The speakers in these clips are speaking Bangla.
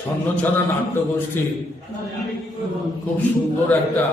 ছন্নছাড়া নাট্যগোষ্ঠী খুব সুন্দর একটা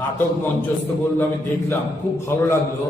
নাটক মঞ্চস্থ করল, আমি দেখলাম, খুব ভালো লাগল।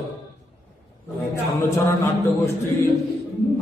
ছন্নছাড়া নাট্যগোষ্ঠী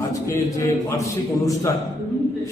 আজকে যে বার্ষিক অনুষ্ঠান,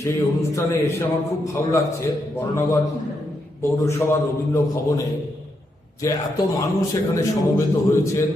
সেই অনুষ্ঠানে এসে আমার খুব ভালো লাগছে। বর্ণনগর পৌরসভা রবীন্দ্র ভবনে যে এত মানুষ এখানে সমবেত হয়েছেন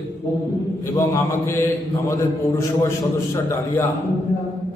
এবং আমাকে আমাদের পৌরসভার সদস্য ডালিয়া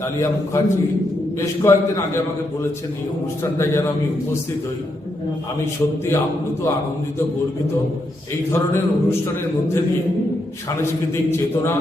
ডালিয়া মুখার্জি বেশ কয়েকদিন আগে আমাকে বলেছেন, এই অনুষ্ঠানটায় যেন আমি উপস্থিত হই। আমি সত্যি আপ্লুত, আনন্দিত, গর্বিত। এই ধরনের অনুষ্ঠানের মধ্যে দিয়ে সাংস্কৃতিক চেতনা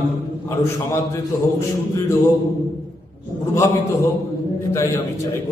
আরও সমাদৃত হোক, সুদৃঢ় হোক, প্রভাবিত হোক, এটাই আমি চাইব।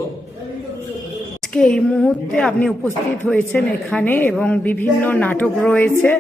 আজকে এই মুহূর্তে আপনি উপস্থিত হয়েছেন এখানে এবং বিভিন্ন নাটক রয়েছে।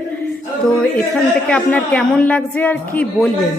তো এখান থেকে আপনার কেমন লাগছে আর কি বলবেন?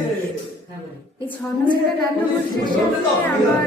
এই ছন্নছাড়া নাট্যগোষ্ঠীর সাথে আমার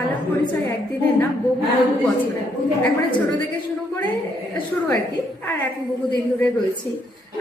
আলাপ পরিচয় একদিনের না বহু বহু বছর একবারে ছোট থেকে শুরু করে শুরু আর কি। আর এখন বহুদিন ধরে রয়েছি।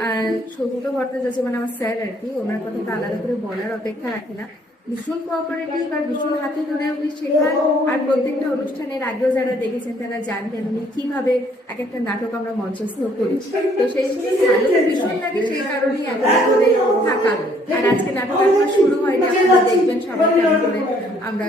আর সৌগত ভট্টাচার্য মানে আমার স্যার আর কি, ওনার কথা তো আলাদা করে বলার অপেক্ষা রাখে না। ভীষণ কোঅপারেটিভ আর ভীষণ হাতে ধরে উনি শেখান। আর প্রত্যেকটা অনুষ্ঠানের আগেও যারা দেখেছেন, তারা জানবেন উনি কীভাবে এক একটা নাটক আমরা মঞ্চস্থ করি। তো সেই ভালো ভীষণ লাগে, সেই কারণেই এতদিন ধরে থাকা আর আজকে নাটক এখনও শুরু হয়নি, আপনারা দেখবেন সবাই করে আমরা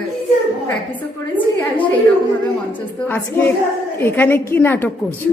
প্র্যাকটিসও করেছি আর সেই রকম ভাবে মঞ্চস্থ আজকে এখানে কি নাটক করছেন?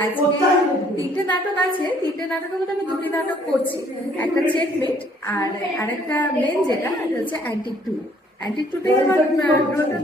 আজকে তিনটে নাটক আছে তিনটে নাটকের মধ্যে আমি দুটি নাটক করছি। একটা চেকমেট আর আরেকটা মেন যেটা হচ্ছে অ্যান্টিক টু অ্যান্টিক টুটাই আমার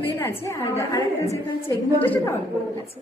মেন আছে আর আরেকটা যেটা সেটা অল্প আছে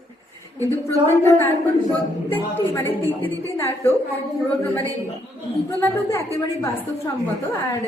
কিন্তু প্রত্যেকটা নাটক প্রত্যেকটি মানে তিনটে তিনটে নাটক পুরোনো মানে দুটো নাটক তো একেবারেই বাস্তবসম্মত আর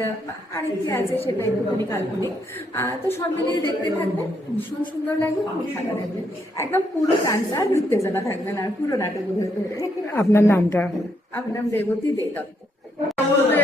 আরেকটি আছে সেটা একটুখানি কাল্পনিক। আহ, তো সব মিলিয়ে দেখতে থাকবে ভীষণ সুন্দর লাগবে খুব ভালো লাগবে। একদম পুরো ডান্সা উত্তেজনা থাকবে না আর পুরো নাটক ধরে ধরে আপনার নামটা? আপনার নাম রেবতী দেদত্ত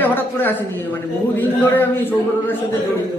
হঠাৎ করে আসেনি মানে বহুদিন ধরে আমি সাথে জড়িত।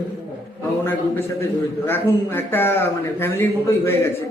ওনার গ্রুপের সাথে জড়িত। এখন একটা মানে ফ্যামিলির মতোই হয়ে গেছে।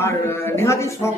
আর নেহাতি শখ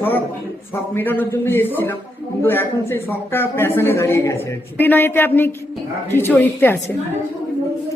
শখ শখ মেটানোর জন্যই এসেছিলাম। কিন্তু এখন সেই শখটা প্যাশনে দাঁড়িয়ে গেছে অভিনয়তে আপনি কি চরিত্রে আছেন?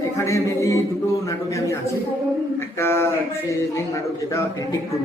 এখানে মেনলি দুটো নাটকে আমি আছি। একটা হচ্ছে মেন নাটক যেটা এন্টিক টু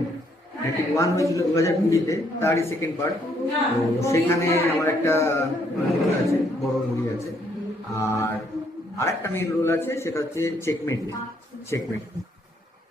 এন্টিক ওয়ান হয়েছিল দু হাজার কুড়িতে তারই সেকেন্ড পার্ট তো সেখানে আমার একটা আছে বড় রোলই আছে। আর আরেকটা মেন রোল আছে সেটা হচ্ছে চেকমেট চেকমেট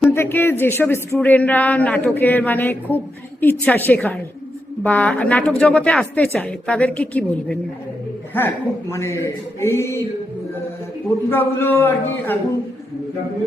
থেকে যেসব স্টুডেন্টরা নাটকের মানে খুব ইচ্ছা শেখার বা নাটক জগতে আসতে চায় তাদেরকে কি বলবেন? হ্যাঁ খুব মানে এই প্রতিভাগুলো আর কি এখন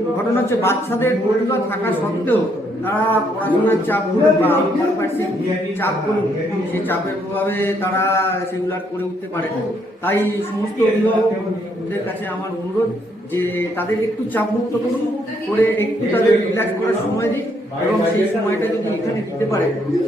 ঘটনা হচ্ছে বাচ্চাদের প্রতিভা থাকা সত্ত্বেও তারা পড়াশোনার চাপ বলুন বা পারিপার্শ্বিক চাপ বলুন সেই চাপের প্রভাবে তারা সেগুলো আর করে উঠতে পারে না। তাই সমস্ত অভিভাবকদের কাছে আমার অনুরোধ যে তাদের একটু চাপ মুক্ত করুন, করে একটু তাদের রিল্যাক্স করার সময় দিন এবং সেই সময়টা যদি এখানে দিতে পারে,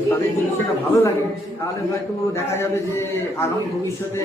তাদের যদি সেটা ভালো লাগে, তাহলে হয়তো দেখা যাবে যে আগামী ভবিষ্যতে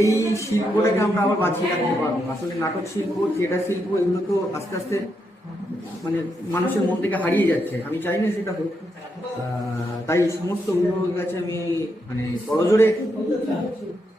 এই শিল্পটাকে আমরা আবার বাঁচিয়ে রাখতে পারব। আসলে নাটক শিল্প, থিয়েটার শিল্প এগুলো তো আস্তে আস্তে মানে মানুষের মন থেকে হারিয়ে যাচ্ছে। আমি চাই না সেটা হোক। আহ, তাই সমস্ত অভিভাবকের কাছে আমি মানে বড়জোরে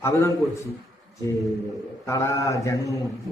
আবেদন করছি যে তারা যেন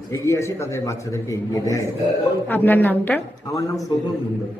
এগিয়ে আসে তাদের বাচ্চাদেরকে এগিয়ে দেয়। আপনার নামটা? আমার নাম Shovan Mondal.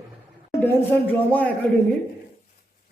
Dance and drama একাডেমির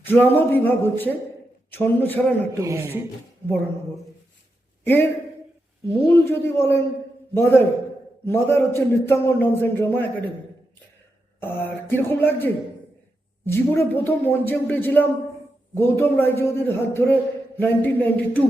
ড্রামা বিভাগ হচ্ছে ছন্নছাড়া নাট্যগোষ্ঠী বরানগর। এর মূল যদি বলেন মাদার মাদার হচ্ছে Nrityangan dance and drama academy আর কীরকম লাগছে? জীবনে প্রথম মঞ্চে উঠেছিলাম গৌতম রায়চৌধুরীর হাত ধরে নাইনটিন নাইনটি টু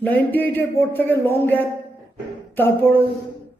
নাইনটি এইটের পর থেকে লং গ্যাপ তারপর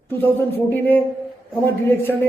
টু থাউজেন্ড ফোরটিনে আমার ডিরেকশানে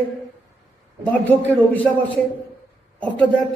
বার্ধক্যের অভিশাপ আসে। আফটার দ্যাট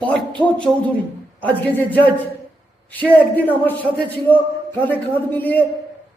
পার্থ চৌধুরী, আজকে যে জাজ সে একদিন আমার সাথে ছিল, কাঁধে কাঁধ মিলিয়ে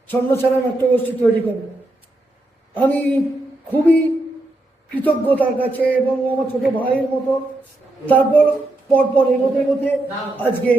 ছন্নছাড়া নাট্যগোষ্ঠী তৈরি করে। আমি খুবই কৃতজ্ঞ তার কাছে এবং আমার ছোট ভাইয়ের মতো। তারপর, পরপর এগোতে এগোতে আজকে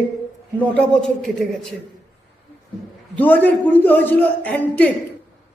নটা বছর কেটে গেছে। দু হাজার কুড়িতে হয়েছিল অ্যান্টেক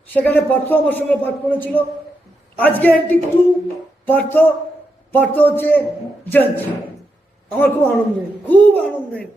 সেখানে পার্থ আমার সঙ্গে পাঠ করেছিল। আজকে অ্যান্টিক টু পার্থ পার্থ হচ্ছে জাজ আমার খুব আনন্দের খুব আনন্দের।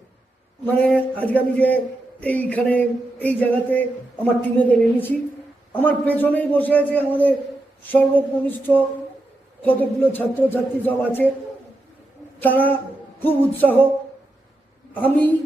মানে আজকে আমি যে এইখানে, এই জায়গাতে আমার টিমেদের এনেছি। আমার পেছনেই বসে আছে আমাদের সর্বকনিষ্ঠ কতগুলো ছাত্রছাত্রী সব আছে? তারা খুব উৎসাহ। আমি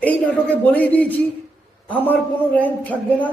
এই নাটকে বলেই দিয়েছি আমার কোনো র্যাঙ্ক থাকবে না।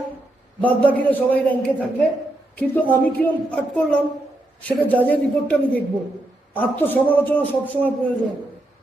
বাদ বাকিরা সবাই র্যাঙ্কে থাকবে। কিন্তু আমি কিরম পাঠ করলাম সেটা যা জাজের রিপোর্টটা আমি দেখব। আত্মসমালোচনা সবসময় প্রয়োজন।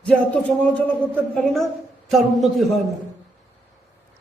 যে আত্মসমালোচনা করতে পারে না তার উন্নতি হয় না।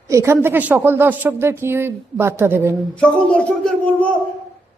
এখান থেকে সকল দর্শকদের কি বার্তা দেবেন? সকল দর্শকদের বলব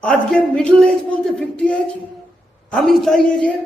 আজকে মিডল এজ বলতে ফিফটি এজ আমি চাই এজের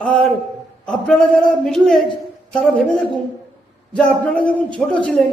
আর আপনারা যারা মিডল এজ তারা ভেবে দেখুন যে আপনারা যখন ছোট ছিলেন,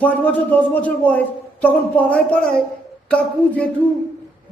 পাঁচ বছর, দশ বছর বয়স, তখন পাড়ায় পাড়ায় কাকু, জেঠু,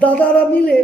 দাদারা মিলে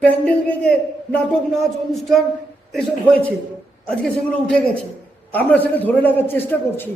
প্যান্ডেল বেঁধে নাটক, নাচ, অনুষ্ঠান এসব হয়েছে। আজকে সেগুলো উঠে গেছে। আমরা সেটা ধরে রাখার চেষ্টা করছি।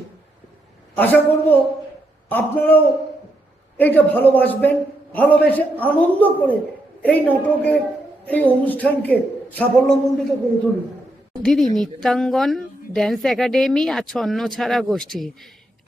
আশা করব আপনারাও এইটা ভালোবাসবেন। ভালোবেসে আনন্দ করে এই নাটকে এই অনুষ্ঠানকে সাফল্যমণ্ডিত করে তুলুন। দিদি নৃত্যাঙ্গন ড্যান্স একাডেমি আর ছন্ন ছাড়া গোষ্ঠী।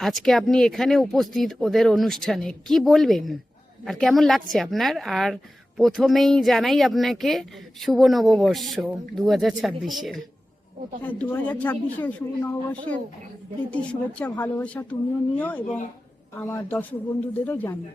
আজকে আপনি এখানে উপস্থিত ওদের অনুষ্ঠানে। কি বলবেন? আর কেমন লাগছে আপনার? আর প্রথমেই জানাই আপনাকে শুভ নববর্ষ দু হাজার ছাব্বিশের দু হাজার ছাব্বিশের শুভ নববর্ষের প্রীতি শুভেচ্ছা ভালোবাসা তুমিও নিও এবং আমার দর্শক বন্ধুদেরও জানি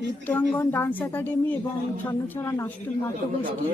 নৃত্যাঙ্গন ডান্স একাডেমি এবং ছন্নছড়া নাট্য নাট্যগোষ্ঠী,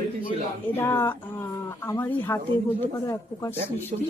এরা আমারই হাতে বলতে পারো এক প্রকার সৃষ্টি।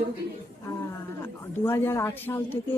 দু হাজার আট সাল থেকে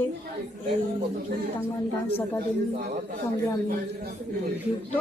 এই নৃত্যাঙ্গন ডান্স একাডেমির সঙ্গে আমি যুক্ত।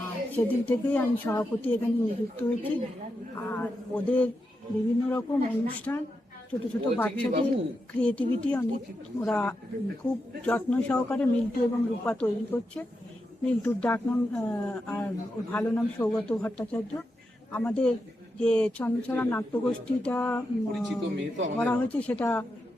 আর সেদিন থেকেই আমি সভাপতি এখানে নিযুক্ত হয়েছি। আর ওদের বিভিন্ন রকম অনুষ্ঠান, ছোট ছোট বাচ্চাদের ক্রিয়েটিভিটি অনেক, ওরা খুব যত্ন সহকারে মিল্টু এবং রূপা তৈরি করছে। মিল্টুর ডাক নাম আর ভালো নাম সৌগত ভট্টাচার্য। আমাদের যে চন্দ্রছড়া নাট্যগোষ্ঠীটা করা হয়েছে সেটা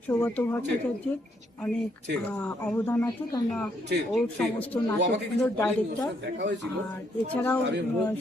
সৌগত ভট্টাচার্যের অনেক অবদান আছে কেননা ওর সমস্ত নাটকগুলোর ডাইরেক্টর আর এছাড়াও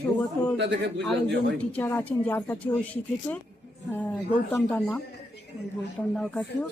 সৌগত আরেকজন টিচার আছেন যার কাছে ও শিখেছে গৌতম দার নাম। গৌতম দার কাছেও।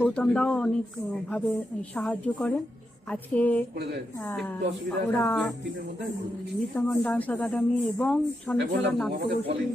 গৌতম দাও অনেক আহ, ভাবে সাহায্য করেন। আজকে ওরা নিতাঙ্গন ডান্স একাডেমি এবং ছন্নছড়া নাট্যগোষ্ঠীর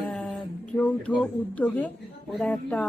আহ, যৌথ উদ্যোগে ওরা একটা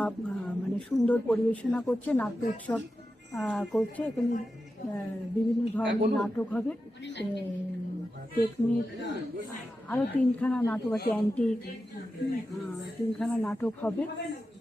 মানে সুন্দর পরিবেশনা করছে নাট্য উৎসব করছে। এখানে বিভিন্ন ধরনের নাটক হবে। টেকনিক আরও তিনখানা নাটক আছে অ্যান্টিক তিনখানা নাটক হবে।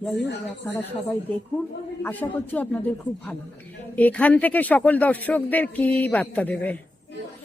যাই হোক আপনারা সবাই দেখুন। আশা করছি আপনাদের খুব ভালো এখান থেকে সকল দর্শকদের কি বার্তা দেবে?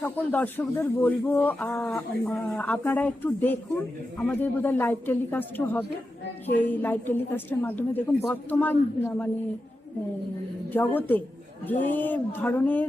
সকল দর্শকদের বলব আপনারা একটু দেখুন আমাদের বোধহয় লাইভ টেলিকাস্টও হবে। সেই লাইভ টেলিকাস্টের মাধ্যমে দেখুন বর্তমান মানে জগতে যে ধরনের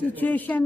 সিচুয়েশন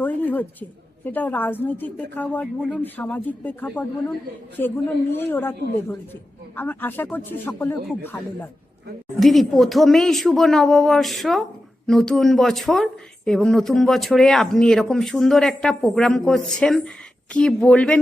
তৈরি হচ্ছে সেটা রাজনৈতিক প্রেক্ষাপট বলুন সামাজিক প্রেক্ষাপট বলুন সেগুলো নিয়েই ওরা তুলে ধরেছে। আমি আশা করছি সকলের খুব ভালো লাগে দিদি প্রথমেই শুভ নববর্ষ নতুন বছর এবং নতুন বছরে আপনি এরকম সুন্দর একটা প্রোগ্রাম করছেন কি বলবেন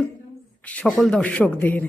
সকল দর্শকদের?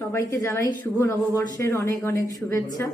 সবাইকে জানাই শুভ নববর্ষের অনেক অনেক শুভেচ্ছা।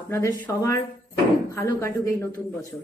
আপনাদের সবার খুব ভালো কাটুক এই নতুন বছর।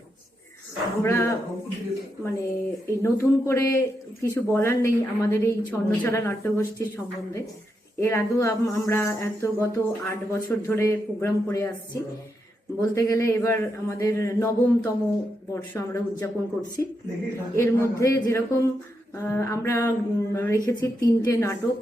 আমরা মানে এই নতুন করে কিছু বলার নেই আমাদের এই ছন্নছাড়া নাট্যগোষ্ঠীর সম্বন্ধে। এর আগেও আম- আমরা এত গত আট বছর ধরে প্রোগ্রাম করে আসছি। বলতে গেলে এবার আমাদের নবমতম বর্ষ আমরা উদযাপন করছি। এর মধ্যে যেরকম আমরা রেখেছি তিনটে নাটক।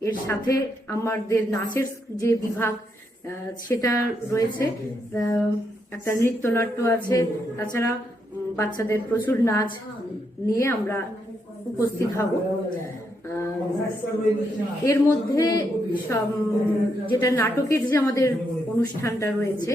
এর সাথে আমাদের নাচের যে বিভাগ সেটা রয়েছে। একটা নৃত্যনাট্য আছে। তাছাড়া বাচ্চাদের প্রচুর নাচ নিয়ে আমরা উপস্থিত হব। এর মধ্যে সব, যেটা নাটকের যে আমাদের অনুষ্ঠানটা রয়েছে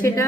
সেটা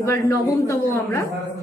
এবার নবমতম আমরা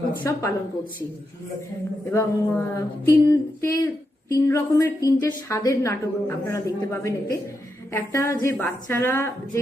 উৎসব পালন করছি। এবং তিনটে, তিন রকমের, তিনটে স্বাদের নাটক আপনারা দেখতে পাবেন এতে। একটা যে বাচ্চারা যে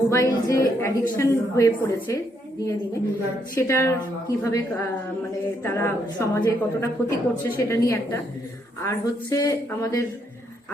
মোবাইল যে অ্যাডিকশন হয়ে পড়েছে দিনে দিনে সেটার কীভাবে মানে তারা সমাজে কতটা ক্ষতি করছে সেটা নিয়ে একটা। আর হচ্ছে আমাদের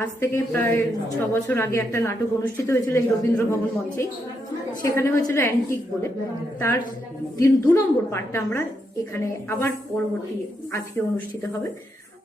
আজ থেকে প্রায় ছ বছর আগে একটা নাটক অনুষ্ঠিত হয়েছিল এই রবীন্দ্র ভবন মঞ্চেই। সেখানে হয়েছিল অ্যান্টিক বলে। তার দিন দু নম্বর পার্টটা আমরা এখানে আবার পরবর্তী আজকে অনুষ্ঠিত হবে।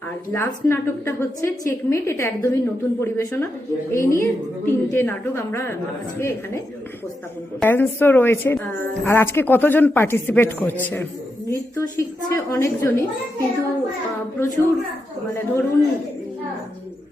আর লাস্ট নাটকটা হচ্ছে চেকমেট এটা একদমই নতুন পরিবেশনা। এই নিয়ে তিনটে নাটক আমরা আজকে এখানে উপস্থাপন করছি। রয়েছে। আর আজকে কতজন পার্টিসিপেট করছে? নৃত্য শিখছে অনেকজনই কিন্তু প্রচুর মানে ধরুন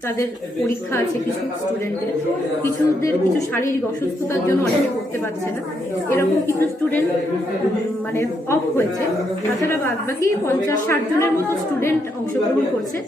তাদের পরীক্ষা আছে কিছু স্টুডেন্টের কিছুদের কিছু শারীরিক অসুস্থতার জন্য অনেকে করতে পারছে না। এরকম কিছু স্টুডেন্ট মানে অফ হয়েছে। তাছাড়া বাদ বাকি পঞ্চাশ ষাট জনের মতো স্টুডেন্ট অংশগ্রহণ করছে।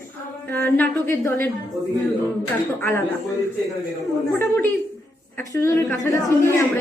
নাটকের দলের তার তো আলাদা। মোটামুটি একশো জনের কাছাকাছি নিয়ে আমরা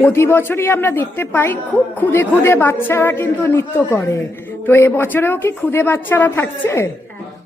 প্রতি বছরই আমরা দেখতে পাই খুব খুদে খুদে বাচ্চারা কিন্তু নৃত্য করে। তো এবছরেও কি খুদে বাচ্চারা থাকছে? হ্যাঁ,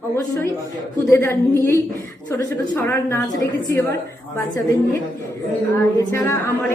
অবশ্যই খুদেদার নিয়েই ছোট ছোট ছড়ার নাচ রেখেছি এবার বাচ্চাদের নিয়ে। আর এছাড়া আমার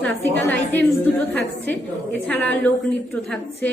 ক্লাসিক্যাল আইটেম দুটো থাকছে। এছাড়া লোক নৃত্য থাকছে।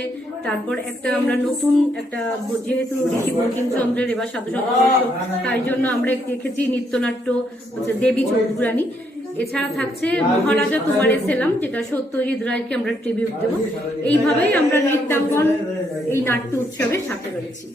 তারপর একটা আমরা নতুন একটা যেহেতু ঋষি বঙ্কিমচন্দ্রের এবার সাধু তাই জন্য আমরা দেখেছি নৃত্যনাট্য হচ্ছে দেবী চৌধুরানী। এছাড়া থাকছে মহারাজা কুমারে সেলাম, যেটা সত্যজিৎ রায়কে আমরা ট্রিবিউট দেবো। এইভাবেই আমরা নৃত্যাঙ্গন এই নাট্য উৎসবের সাথে রয়েছি।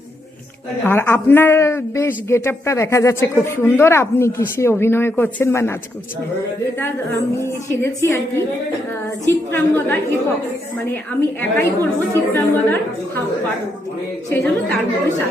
আর আপনার বেশ গেট আপটা দেখা যাচ্ছে খুব সুন্দর। আপনি কিসে অভিনয় করছেন বা নাচ করছেন? এটা আমি সেজেছি আর কি। চিত্রাঙ্গদার একক মানে আমি একাই করব চিত্রাঙ্গদার হাফ পার্ট সেই জন্য তার মধ্যে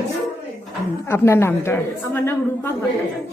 আপনার নামটা? আমার নাম রূপা ভট্টাচার্য।